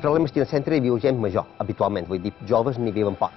El problema és que en el centre hi viu gent major, habitualment, vull dir, joves n'hi viuen poc.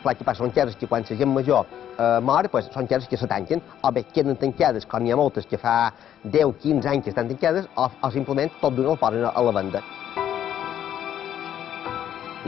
Clar, que passa, són cases que quan la gent major eh, mor, pues, són cases que se tanquen, o bé queden tancades, com n'hi ha moltes que fa 10-15 anys que estan tancades, o, o simplement tot d'una el posen a la venda.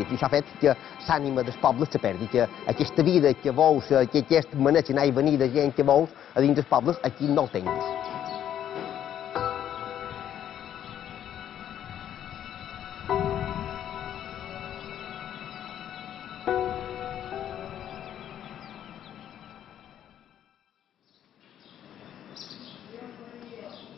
I això ha fet que l'ànima dels pobles se perdi, que aquesta vida que veus, eh, que aquest maneig d'anar i venir de gent que veus a dins dels pobles, aquí no el tinguis.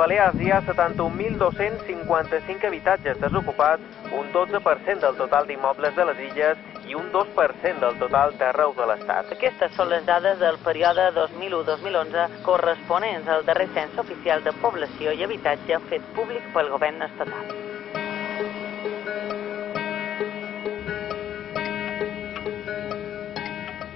Balears hi ha 71.255 habitatges desocupats, un 12% del total d'immobles de les illes i un 2% del total d'arreu de l'Estat. Aquestes són les dades del període 2001-2011 corresponents al darrer cens oficial de població i habitatge fet públic pel govern estatal.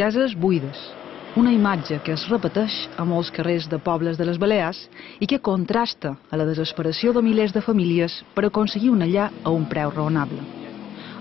Cases buides. Una imatge que es repeteix a molts carrers de pobles de les Balears i que contrasta a la desesperació de milers de famílies per aconseguir una llar a un preu raonable.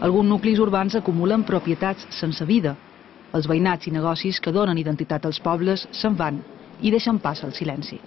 Alguns nuclis urbans acumulen propietats sense vida. Els veïnats i negocis que donen identitat als pobles se'n van i deixen pas al silenci.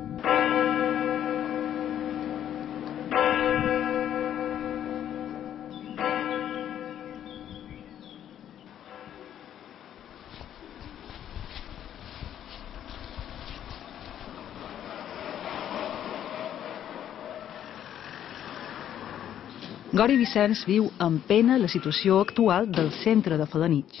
Gori Vicenç viu en pena la situació actual del centre de Falanich.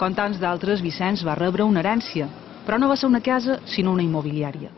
Com tants d'altres, Vicenç va rebre una herència, però no va ser una casa, sinó una immobiliària.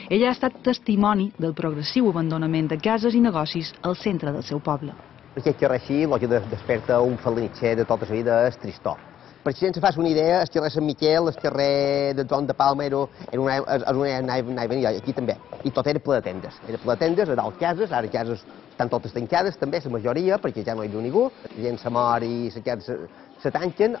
Ella ha estat testimoni del progressiu abandonament de cases i negocis al centre del seu poble. Aquest carrer així, el que des- desperta un falanitxer de tota la vida és tristor. Per si ens fas una idea, el carrer Sant Miquel, el carrer de Joan de Palma era, una, era una anava, venir, aquí també. I tot era ple de tendes. Era ple de tendes, a dalt cases, ara cases estan totes tancades també, la majoria, perquè ja no hi viu ningú. La gent se mor i se, se, se tanquen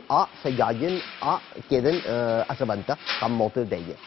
o s'alloggen o queden eh, a la venda, com moltes d'elles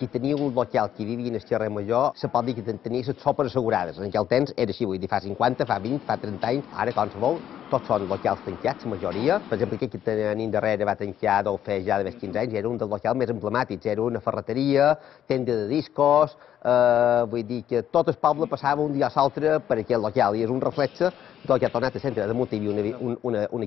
qui tenia un local que vivia el carrer Major, se pot dir que ten- tenia les sopes assegurades. En aquell temps era així, vull dir, fa 50, fa 20, fa 30 anys, ara qualsevol, tots són locals tancats, la majoria. Per exemple, aquest que tenim darrere va tancar del fer ja de més 15 anys, era un dels locals més emblemàtics, era una ferreteria, tenda de discos, eh, vull dir que tot el poble passava un dia a l'altre per aquell local i és un reflexe del que ha tornat a centre. Damunt hi havia una, un- una, una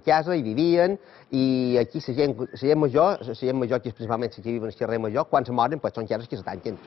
casa, hi vivien, i aquí la gent, la gent major, la gent major que és principalment la que viuen al carrer Major, quan se moren, pues, són cases que se tanquen.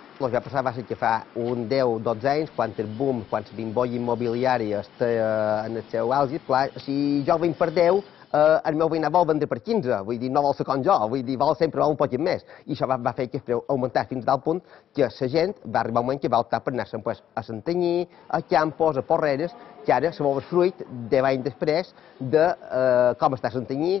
El que va passar va ser que fa un 10-12 anys, quan el boom, quan la bimbolla immobiliària està eh, en el seu àlgid, clar, si jo vinc per 10, eh, el meu veïnat vol vendre per 15, vull dir, no vol ser com jo, vull dir, vol sempre vol un poquet més. I això va, va fer que preu augmentar fins al punt que la gent va arribar un moment que va optar per anar-se'n pues, a Santanyí, a Campos, a Porreres, que ara se el fruit 10 anys després de eh, com està Santanyí,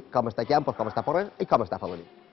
com està Campos, com està Porreres i com està Falaní.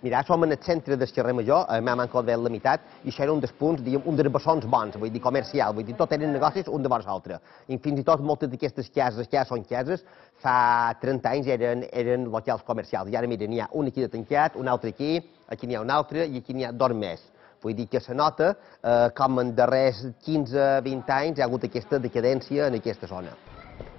Mira, som en el centre del carrer Major, a mà manca de la meitat, i això era un dels punts, diguem, un dels bessons bons, vull dir, comercial, vull dir, tot eren negocis un vora l'altre. I fins i tot moltes d'aquestes cases, que ja són cases, fa 30 anys eren, eren locals comercials. I ara, mira, n'hi ha un aquí de tancat, un altre aquí, aquí n'hi ha un altre, i aquí n'hi ha dos més. Vull dir que se nota eh, com en darrers 15-20 anys hi ha hagut aquesta decadència en aquesta zona.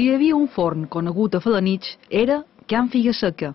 Si hi havia un forn conegut a Falanich, era Can Figueseca.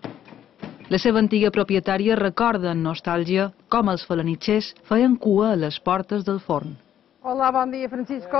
La seva antiga propietària recorda amb nostàlgia com els falanitxers feien cua a les portes del forn. Hola, bon dia, Francisco.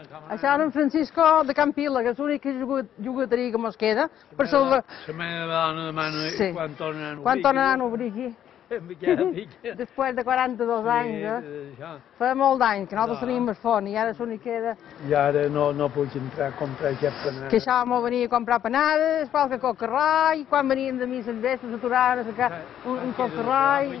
Això era en Francisco de Campila, que és l'única jugat- jugateria que mos queda. Per. La meva dona demana Sí. quan tornen a Quan tornaran a obrir aquí? Després de 42 anys, eh? Això. Fa molt d'anys que nosaltres No. tenim el font i ara l'únic que era I ara no, no puc entrar a comprar aquest panar. que això m'ho venia a comprar panades, qualque cocarrai, quan venien de missa en vespre s'aturaven a sacar un, un cocarrai,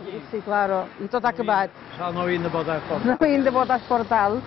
sí, claro, i tot ha acabat. Això no havien de votar a comprar. No havien de votar el portal.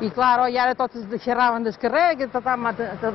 I, claro, i ara tots es xerraven del carrer, que tot-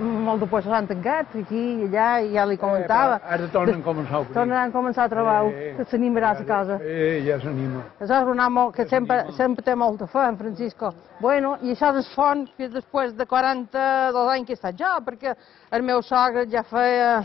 molt de puestos han tancat, aquí i allà, i ja li comentava. Eh, Ara tornen a començar a obrir. Tornaran a començar a trobar Eh, que s'animarà a la casa. Eh, ja s'anima. És un home que sempre, sempre té molta fe, en Francisco. Bueno, i això és font que després de 42 anys que he estat jo, perquè el meu sogre ja feia,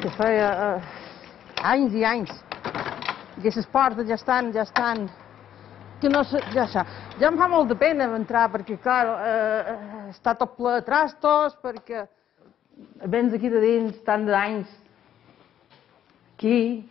que feia eh, anys i anys. I aquestes portes ja estan, ja estan, que no ja això. Ja em fa molta pena entrar, perquè, clar, eh, està tot ple de trastos, perquè vens aquí de dins tant d'anys, aquí,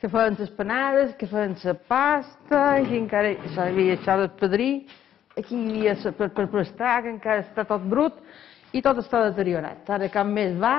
que feien les panades, que feien la pasta, i encara hi havia això del padrí, aquí hi havia per, per prestar, que encara està tot brut, i tot està deteriorat. Ara cap mes va,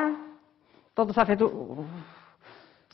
tot s'ha fet... u-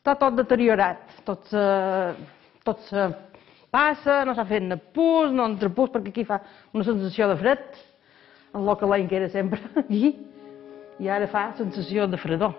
Està tot deteriorat, tot se, tot se passa, no s'ha fet pus, no entra pus, perquè aquí fa una sensació de fred, en lo calent que era sempre aquí, i ara fa sensació de fredor.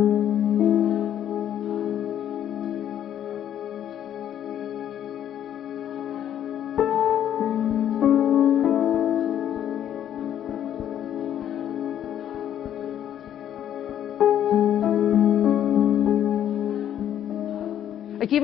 Aquí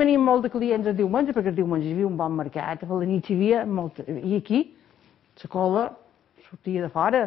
venim molt de clients el diumenge, perquè el diumenge hi havia un bon mercat, a la nit hi havia molt... I aquí, la cola sortia de fora.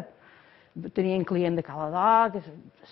Tenien client de Caladó, que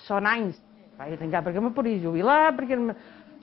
són anys. Vaig tancar perquè me podia jubilar, perquè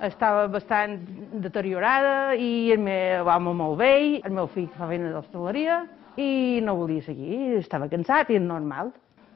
estava bastant deteriorada i el meu home molt vell, el meu fill fa feina d'hostaleria i no volia seguir, estava cansat i normal.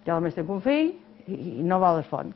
Jo només tinc un fill i, no vol el font.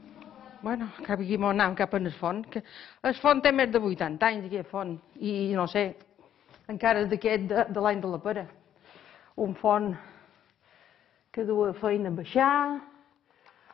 Bueno, cap aquí m'ho anàvem cap en el font, que el font té més de 80 anys, aquest font, i no sé, encara és d'aquest de, de l'any de la pera. Un font que du a feina a baixar,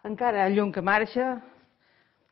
encara llum que marxa,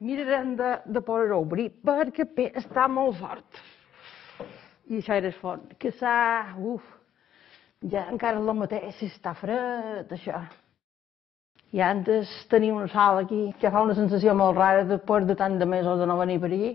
mirarem de, de poder obrir, perquè pe, està molt fort. I això era el font, que s'ha... Uf, ja encara és el mateix, està fred, això. I antes tenia una sala aquí que fa una sensació molt rara després de tant de mesos de no venir per aquí.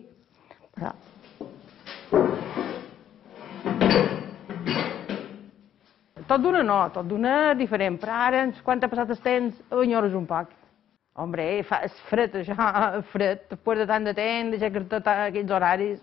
Però... Tot d'una no, tot d'una diferent, però ara, quan ha passat el temps, enyores un poc. Hombre, fa, és fred, això, fred, després de tant de temps, deixar que tot aquests horaris,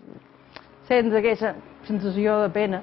sents aquesta sensació de pena.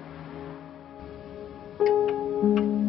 En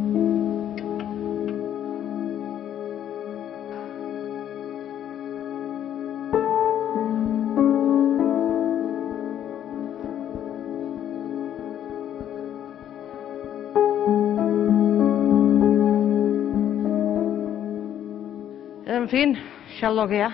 el que hi ha.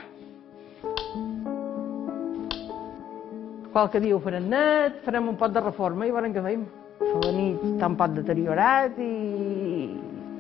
Qualque dia ho farem net, farem un pot de reforma i veurem què feim. Fa la nit un pot deteriorat i...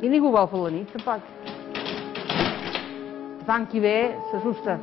i ningú vol fer la nit, tampoc. L'any que ve s'assusta.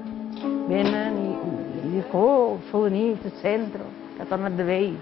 Venen i, i, dius, oh, fa la nit, al centre, que ha tornat de vell.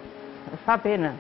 Fa pena.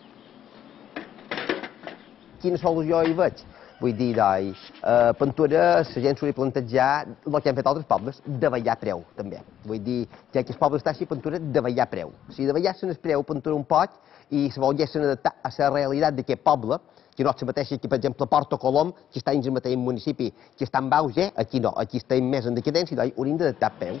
Quina solució hi veig? Vull dir, doncs, eh, pintura, la gent s'ho plantejar el que han fet altres pobles, de ballar preu, també. Vull dir, ja que el poble està així, pintura de ballar preu. Si de ballar se preu, pintura un poc, i se volguessin adaptar a la realitat d'aquest poble, que no és la mateixa que, per exemple, Porto Colom, que està dins el mateix municipi, que està en auge, aquí no, aquí estem més en decadència, i doncs hauríem d'adaptar preu.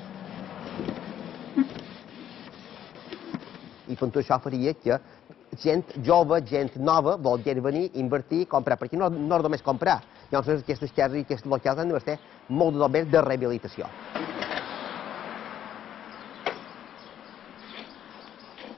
I per tot això faria que gent jove, gent nova, volgués venir, invertir, comprar, perquè no, no és només comprar. Llavors aquestes cases i aquests locals han de ser molt més de rehabilitació.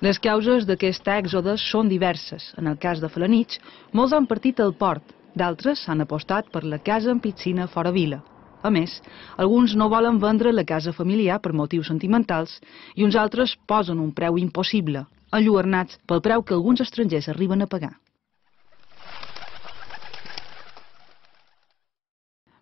Les causes d'aquest èxode són diverses. En el cas de Falanich, molts han partit al port, d'altres s'han apostat per la casa amb piscina fora vila. A més, alguns no volen vendre la casa familiar per motius sentimentals i uns altres posen un preu impossible, enlluernats pel preu que alguns estrangers arriben a pagar.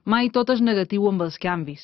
Mai tot és negatiu amb els canvis.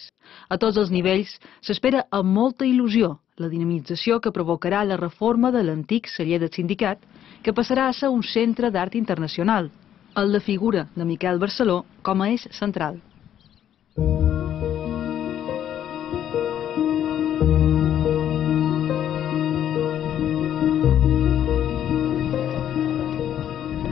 A tots els nivells s'espera amb molta il·lusió la dinamització que provocarà la reforma de l'antic celler del sindicat, que passarà a ser un centre d'art internacional, el de figura de Miquel Barceló com a eix central. Bon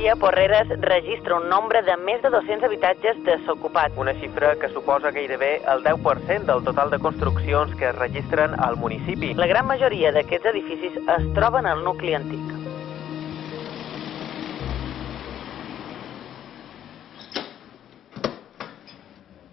dia, Porreres registra un nombre de més de 200 habitatges desocupats. Una xifra que suposa gairebé el 10% del total de construccions que es registren al municipi. La gran majoria d'aquests edificis es troben al nucli antic.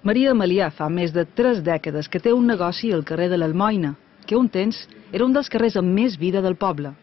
Maria Amalià fa més de tres dècades que té un negoci al carrer de l'Almoina, que un temps era un dels carrers amb més vida del poble.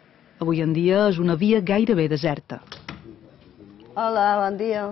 Avui en dia és una via gairebé deserta. Hola, bon dia.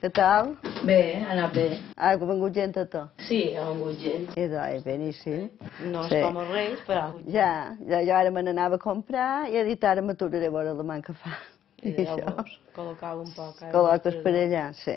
Què tal? Bé, ha anat bé. Ha vengut gent a to? Sí, ha vengut gent. I doncs, beníssim. No és Sí. com els reis, però vingut. Ja, ja, jo ara me n'anava a comprar i he dit ara m'aturaré a veure la man que fa. I llavors col·locava un poc. eh, Col·loques per allà, sí.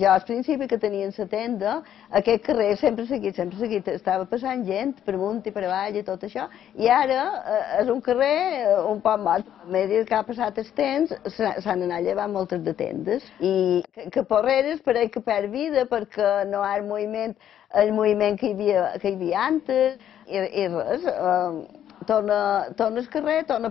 Jo al principi que tenien la tenda, aquest carrer sempre seguit, sempre seguit, estava passant gent per amunt i per avall i tot això, i ara eh, és un carrer eh, un poc mort. A mesura que ha passat el temps, s'ha- s'han anat llevant moltes de tendes, i que, que Porreres pareix que perd vida perquè no hi ha el moviment, el moviment que hi havia, que hi havia antes, i, i res, eh, torna, torna el carrer, torna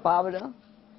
pobre.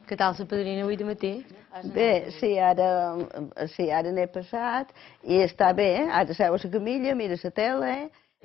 Què tal la padrina avui de matí? Bé, sí, ara, sí, ara n'he passat i està bé, ara seu a la camilla, mira la tele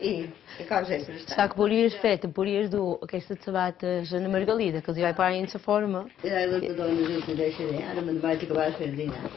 i, i com sempre està. Saps que volies fer? Te podies dur aquestes sabates a la Margalida, que els hi vaig parar en la forma. I ara les dones els deixaré, ara me'n vaig acabar de fer dinar.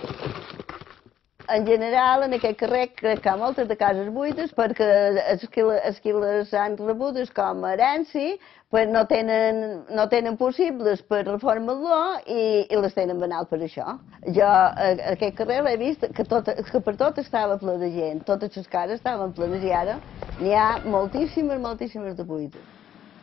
En general, en aquest carrer crec que hi ha moltes de cases buides perquè els que, les han rebudes com a herència pues no, tenen, no tenen possibles per reformar-lo i, i les tenen banal per això. Jo aquest carrer l'he vist que, tot, que per tot estava ple de gent, totes les cases estaven plenes i ara n'hi ha moltíssimes, moltíssimes de buides.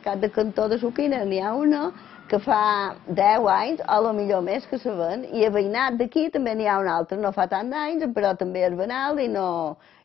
Cada cantó de Suquina n'hi ha una que fa 10 anys, o lo millor més que se ven, i a veïnat d'aquí també n'hi ha un altre, no fa tant d'anys, però també és banal i, no,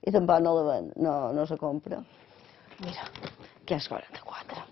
i tampoc no la ven, no, no se compra. Mira, que és 44.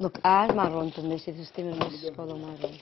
Look, ah, és marrón també, si t'estimes més el color marrón.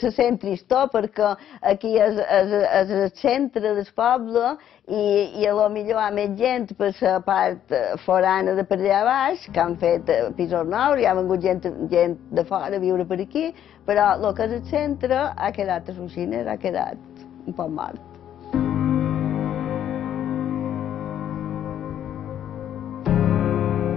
Se sent tristor perquè aquí és, és, és el centre del poble i, i a lo millor hi ha més gent per la part forana de per allà baix, que han fet pisos nous, i ha vengut gent, gent de fora a viure per aquí, però el que és el centre ha quedat a Suixines, ha quedat un poc mort.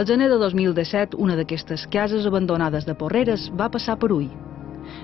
Al gener de 2017, una d'aquestes cases abandonades de Porreres va passar per ull.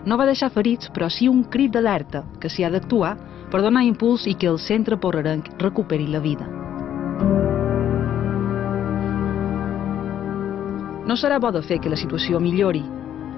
No va deixar ferits, però sí un crit d'alerta que s'hi ha d'actuar per donar impuls i que el centre porrerenc recuperi la vida. No serà bo de fer que la situació millori.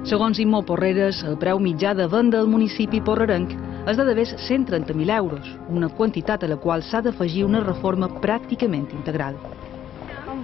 Segons Immo Porreres, el preu mitjà de venda al municipi porrerenc és de devés 130.000 euros, una quantitat a la qual s'ha d'afegir una reforma pràcticament integral.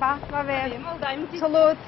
Va? Va bé. molt d'any. Salut.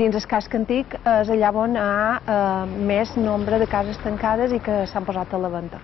Dins el casc antic és allà on hi ha eh, més nombre de cases tancades i que s'han posat a la venda.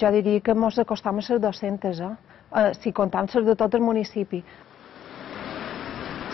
Jo diria que mos acostam a les 200, eh? eh si comptant les de tot el municipi.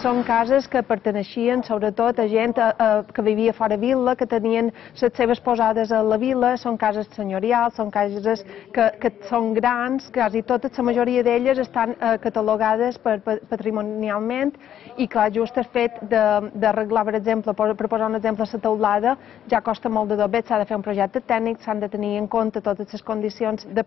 Són cases que perteneixien sobretot a gent eh, eh, que vivia fora vila, que tenien les seves posades a la vila, són cases senyorials, són cases que, que són grans, quasi totes, la majoria d'elles estan eh, catalogades per, patrimonialment. I clar, just el fet d'arreglar, per exemple, per, posar un exemple, la teulada, ja costa molt de dobet, s'ha de fer un projecte tècnic, s'han de tenir en compte totes les condicions de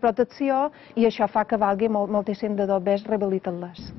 protecció i això fa que valgui molt, moltíssim de dobers rehabilitar-les.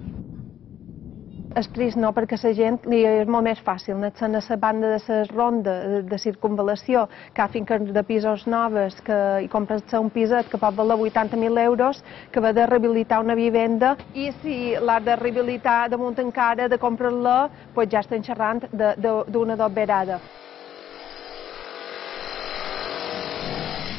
És trist no, perquè la gent li és molt més fàcil anar a la banda de la ronda de, circunvalació, que ha finques de pisos noves, que i compres un piset que pot valer 80.000 euros, que va de rehabilitar una vivenda, i si l'ha de rehabilitar damunt encara, de comprar-la, pues ja estem xerrant d'una doberada.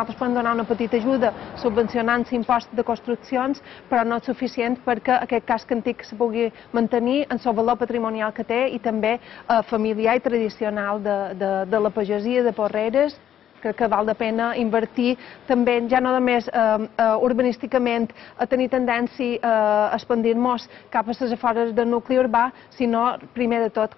Nosaltres podem donar una petita ajuda subvencionant l'impost de construccions, però no és suficient perquè aquest casc antic se pugui mantenir en el valor patrimonial que té i també eh, familiar i tradicional de, de, de la pagesia de Porreres que, que val la pena invertir també ja no només eh, eh, urbanísticament a tenir tendència eh, a expandir-nos cap a les afores del nucli urbà, sinó primer de tot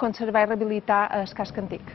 conservar i rehabilitar el casc antic.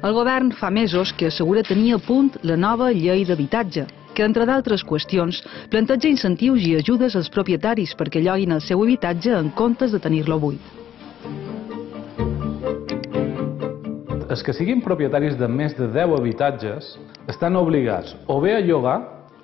El govern fa mesos que assegura tenir a punt la nova llei d'habitatge, que, entre d'altres qüestions, planteja incentius i ajudes als propietaris perquè lloguin el seu habitatge en comptes de tenir-lo buit. Els que siguin propietaris de més de 10 habitatges estan obligats o bé a llogar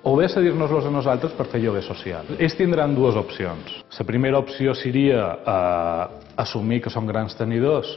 o bé cedir-nos-los a nosaltres per fer lloguer social. Ells tindran dues opcions. La primera opció seria eh, assumir que són grans tenidors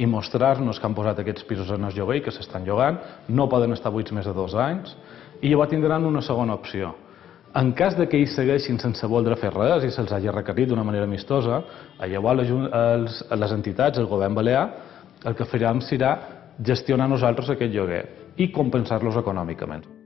i mostrar-nos que han posat aquests pisos en el lloguer i que s'estan llogant, no poden estar buits més de dos anys, i llavors tindran una segona opció. En cas de que ells segueixin sense voldre fer res i se'ls hagi requerit d'una manera amistosa, llavors les, les entitats, el govern balear, el que faran serà gestionar nosaltres aquest lloguer i compensar-los econòmicament.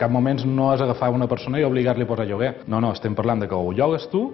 Cap moment no és agafar una persona i obligar-li a posar lloguer. No, no, estem parlant de que o llogues tu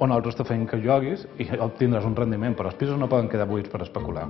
o nosaltres te fem que lloguis i obtindràs un rendiment, però els pisos no poden quedar buits per especular.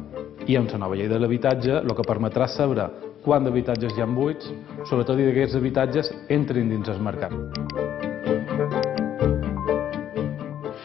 I amb la nova llei de l'habitatge el que permetrà saber quant d'habitatges hi ha buits, sobretot i d'aquests habitatges entrin dins el mercat.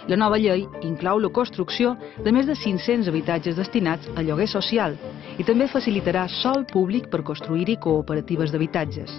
La nova llei inclou la construcció de més de 500 habitatges destinats a lloguer social i també facilitarà sol públic per construir-hi cooperatives d'habitatges,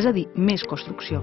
és a dir, més construcció.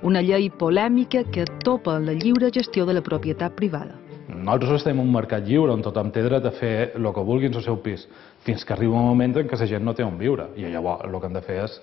Una llei polèmica que topa la lliure gestió de la propietat privada. Nosaltres estem en un mercat lliure on tothom té dret a fer el que vulgui en el seu pis, fins que arriba un moment en què la gent no té on viure. I llavors el que hem de fer és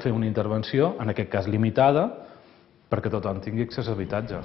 fer una intervenció, en aquest cas limitada, perquè tothom tingui accés a habitatge.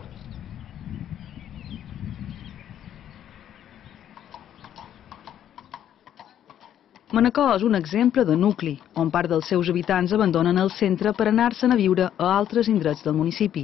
Manacor és un exemple de nucli, on part dels seus habitants abandonen el centre per anar-se'n a viure a altres indrets del municipi.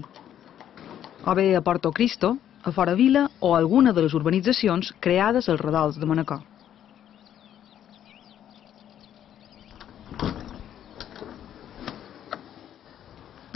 O bé a Porto Cristo, a Fora Vila o a alguna de les urbanitzacions creades als redals de Manacor.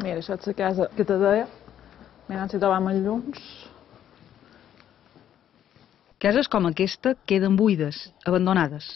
Mira, això és la casa que te deia. Mira, si trobam els llums. Cases com aquesta queden buides, abandonades.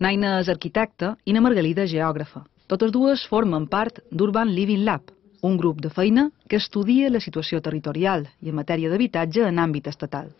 Naina és arquitecta i na Margalida geògrafa. Totes dues formen part d'Urban Living Lab, un grup de feina que estudia la situació territorial i en matèria d'habitatge en àmbit estatal.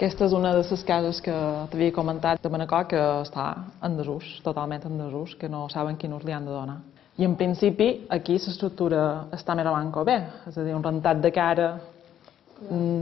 Aquesta és una de les cases que t'havia comentat de Manacor que està en desús, totalment en desús, que no saben quin ús li han de donar. I en principi aquí l'estructura està més avant que bé, és a dir, un rentat de cara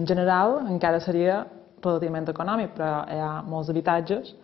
general encara seria relativament econòmic, però hi ha molts habitatges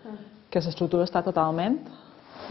que l'estructura està totalment...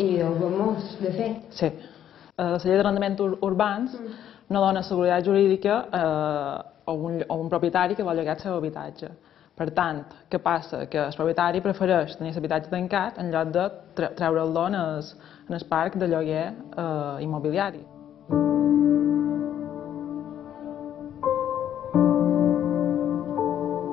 I el molts, de fet. Sí. Eh, la llei d'arrendaments ur urbans mm. no dona seguretat jurídica eh, a, un, a un propietari que vol llogar el seu habitatge. Per tant, què passa? Que el propietari prefereix tenir l'habitatge tancat en lloc de treure'l en el, en el parc de lloguer eh, immobiliari.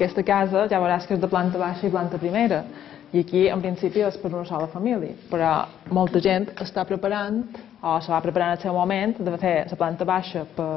Aquesta casa ja veuràs que és de planta baixa i planta primera. I aquí, en principi, és per una sola família, però molta gent està preparant o se va preparant el seu moment de fer la planta baixa per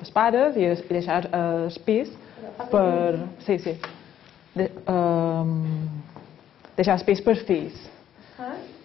els pares i, deixar el pis per... Sí, sí. De, um, deixar el pis per fills.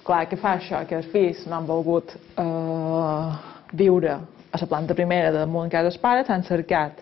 Clar, què fa això? Que els fills no han volgut uh, viure a la planta primera damunt casa dels pares, han cercat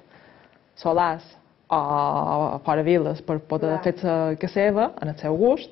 solars o fora viles per poder fer la que seva en el seu gust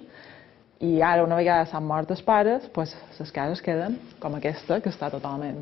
i ara una vegada s'han mort els pares, pues, les cases queden com aquesta, que està totalment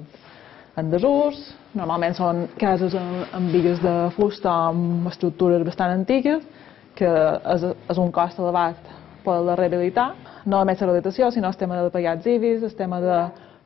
en desús. Normalment són cases amb, amb vigues de fusta amb estructures bastant antigues, que és, és un cost elevat per la rehabilitar. No només la rehabilitació, sinó el tema de pagar els IBIs, el tema de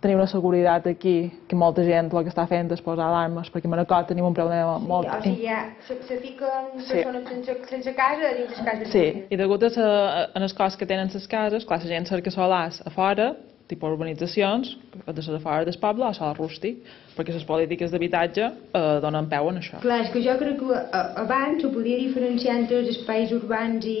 tenir una seguretat aquí, que molta gent el que està fent és posar alarmes, perquè a Manacor tenim un problema sí, molt... O sigui, ja se, se fiquen sí. persones sense, sense casa dins les cases. Sí, i degut a, sa, a les coses que tenen les cases, clar, la gent cerca solars a fora, tipus urbanitzacions, de de fora del poble, o sol rústic, perquè les polítiques d'habitatge eh, donen peu en això. Clar, és que jo crec que abans ho podia diferenciar entre els espais urbans i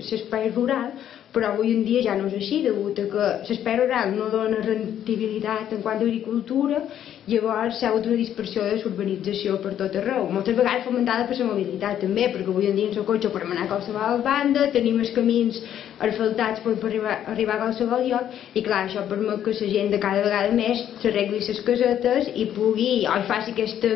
l'espai rural, però avui en dia ja no és així, degut a que l'espai rural no dona rentabilitat en quant a agricultura, llavors s'ha hagut una dispersió de l'urbanització per tot arreu, moltes vegades fomentada per la mobilitat també, perquè avui en dia en el cotxe per anar a qualsevol banda, tenim els camins asfaltats per, arribar, arribar a qualsevol lloc, i clar, això permet que la gent de cada vegada més s'arregli les casetes i pugui, o faci aquesta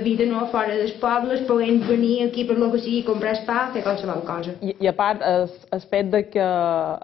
vida no fora dels pobles, podent venir aquí per lo que sigui, comprar pa, fer qualsevol cosa. I, i a part, el fet de que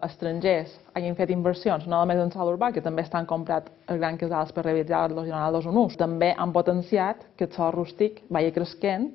estrangers hagin fet inversions, no només en sol urbà, que també estan comprat els grans casals per realitzar-los i donar-los un també han potenciat que el sol rústic vagi cresquent,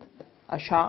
això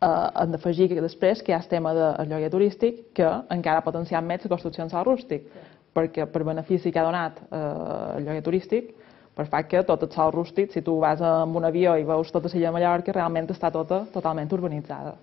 eh, hem d'afegir que després que hi ha el tema del lloguer turístic que encara ha potenciat més la construcció en sol rústic, perquè per benefici que ha donat eh, el lloguer turístic, per fa que tot el sol rústic, si tu vas amb un avió i veus tota la Mallorca, realment està tota totalment urbanitzada.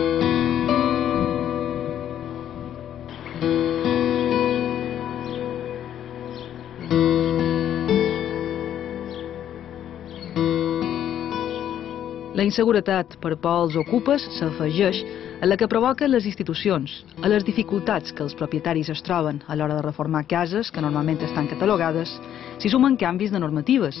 La inseguretat per por als ocupes s'afegeix a la que provoquen les institucions, a les dificultats que els propietaris es troben a l'hora de reformar cases que normalment estan catalogades, s'hi sumen canvis de normatives.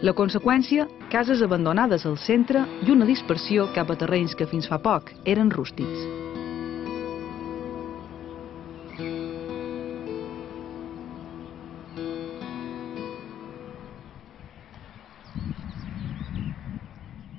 La conseqüència, cases abandonades al centre i una dispersió cap a terrenys que fins fa poc eren rústics.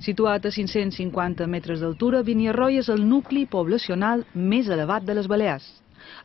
Situat a 550 metres d'altura, Beniarroi és el nucli poblacional més elevat de les Balears.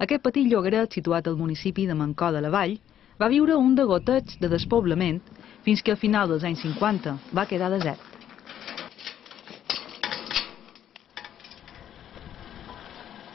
Aquest petit llogaret, situat al municipi de Mancó de la Vall, va viure un de goteig de despoblament fins que a final dels anys 50 va quedar desert.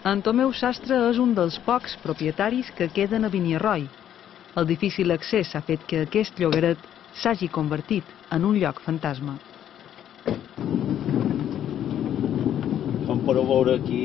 En Tomeu Sastre és un dels pocs propietaris que queden a Beniarroi. El difícil accés ha fet que aquest llogaret s'hagi convertit en un lloc fantasma. Com podeu veure aquí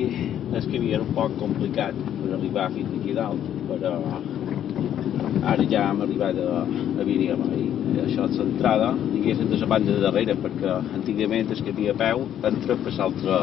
és que havia un poc complicat per arribar fins aquí dalt, però ara ja hem arribat a, a Viriama i això és l'entrada, diguéssim, de la banda de darrere, perquè antigament es que havia peu entra per l'altra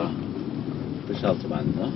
banda.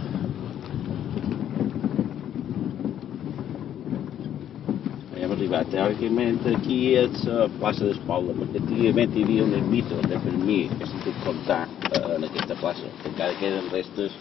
Hem arribat. Teòricament aquí és la plaça d'Espola, perquè antigament hi havia una ermita de per mi que s'ha fet comptar en aquesta plaça, que encara queden restes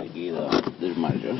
aquí de, del marge.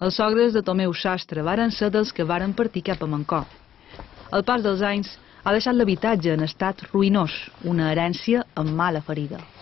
Els sogres de Tomeu Sastre varen ser dels que varen partir cap a Mancó. El pas dels anys ha deixat l'habitatge en estat ruïnós, una herència amb mala ferida.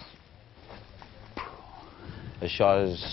Això és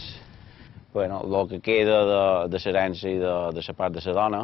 bueno, el que queda de, de l'herència i de, de la part de la dona.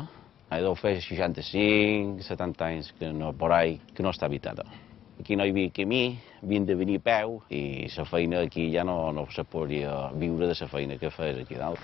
Ha deu fer 65, 70 anys que no, por ahí, que no està habitada. Aquí no hi havia camí, havien de venir a peu i la feina aquí ja no, no se podria viure de la feina que fes aquí dalt.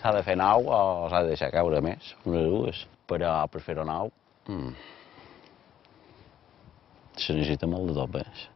S'ha de fer nou o s'ha de deixar caure més, una de dues. Però per fer-ho nou, mm, se necessita molt de tot més.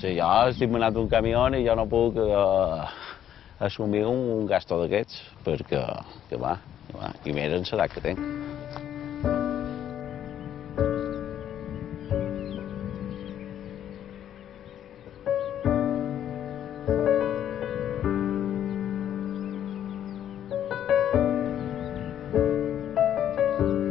Sí, jo estic manat un camió i jo no puc eh, assumir un, un gasto d'aquests, perquè, que va, que va, i més en l'edat que tinc.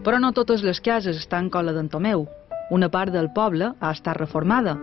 Però no totes les cases estan com la d'en Tomeu. Una part del poble ha estat reformada.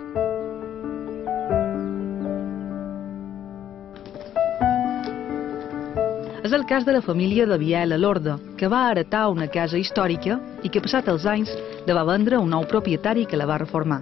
És el cas de la família de Biela Lorda, que va heretar una casa històrica i que passat els anys la va vendre un nou propietari que la va reformar.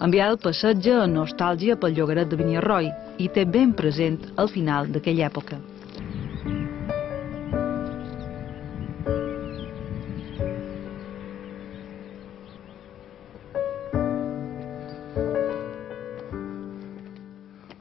En Biel passeja en nostàlgia pel llogaret de Beniarroi i té ben present el final d'aquella època.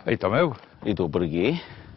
Ei, Tomeu. I tu per aquí?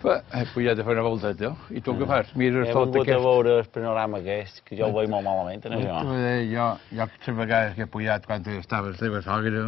Bé, he pujat a fer una volteta. I tu què fas? Mires He tot vingut aquest... a veure el panorama aquest, que jo ho veig molt malament, en això. Eh, Jo, jo les vegades que he pujat quan estava la teva sogra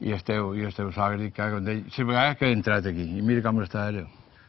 i el teu, i el teu sogra, i cago en ell, les vegades que he entrat aquí, i mira com està ara.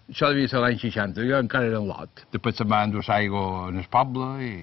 Això devia ser l'any 60, jo encara era un lot. Després se'n va endur l'aigua en el poble i,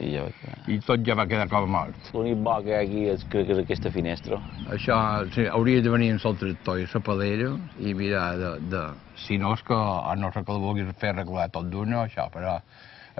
I, jo, i tot ja va quedar com mort. L'únic bo que hi ha aquí és, crec que és aquesta finestra. Això sí, hauria de venir en el tractor i la palera i mirar de, de... Si no és que, a no sé que el vulguis fer arreglar tot d'una, això, però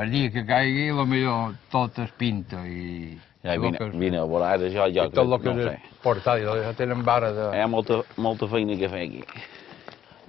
el dia que caigui, millor tot es pinta i... Ja, i vine, que- vine a veure, ara jo, jo i tot el crec, que no ho és sé. portal, ja tenen vara de... Hi ha molta, molta feina que fer aquí.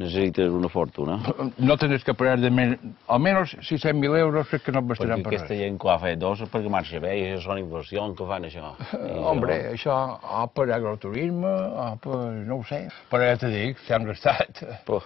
Necessites una fortuna. No tens que parar de men... almenys 600.000 euros crec que no et bastaran per aquesta res. gent que ho ha fet dos és perquè marxa bé, i això són inversions que fan això. I Hombre, això o per agroturisme, o per... no ho sé. Però ja dic, s'han gastat. Però...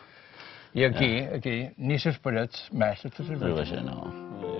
I aquí, aquí, ni les parets te No, serveixen. això no.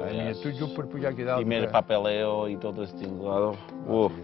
Ai, mira, tu just per pujar aquí dalt... I més papeleo i tot el tinglado. Uf.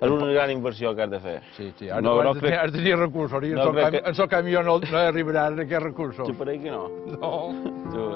És una gran inversió que has de fer. Sí, sí, Has, no, has, de, tenir- has de tenir recursos, i en no el crec cam, que- en el camió no, no arribaran aquests recursos. Tu per ahí que no? No. Tu,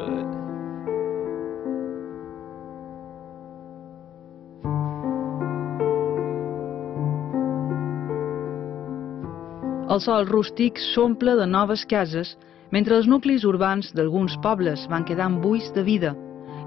El sol rústic s'omple de noves cases, mentre els nuclis urbans d'alguns pobles van quedant buits de vida.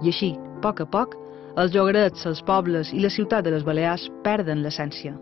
I així, a poc a poc, els llogarets, els pobles i la ciutat de les Balears perden l'essència.